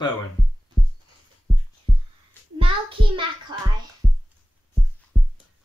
Mark Bowen. Malky Mackay.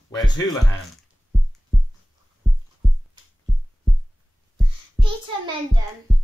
Wes Hoolahan. Peter Mendham.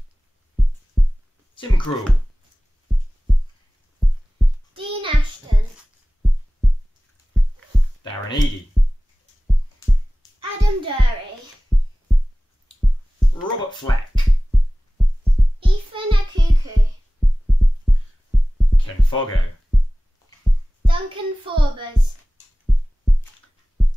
Tim Krul. Dean Ashton. Darren Eadie. Adam Drury. Robert Fleck. Ken Foggo. Duncan Forbes.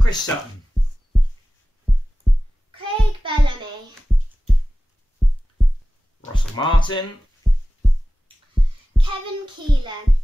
Chris Sutton. Craig Bellamy. Russell Martin. Kevin Keelan.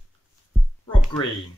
Rob Green.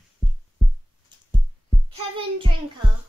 Kevin Drinkell.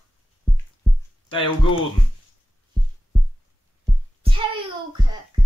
Dale Gordon. Terry Allcock.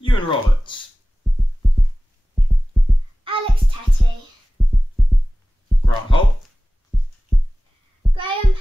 Iwan Roberts.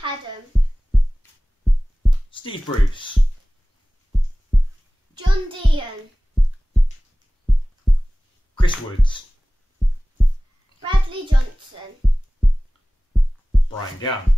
Padham. Steve Bruce. John Deehan. Chris Woods. Bradley Johnson. Bryan Gunn.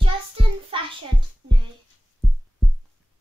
Justin Fashanu.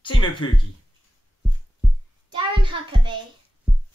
Teemu Pukki. Darren Huckerby.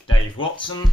Dave Watson.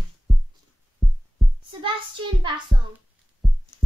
Sebastien Bassong.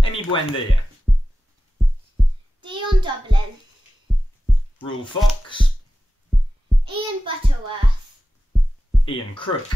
Emi Buendia. Dion Dublin. Ruel Fox. Ian Butterworth. Ian Crook.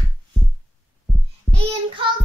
Ian Culverhouse.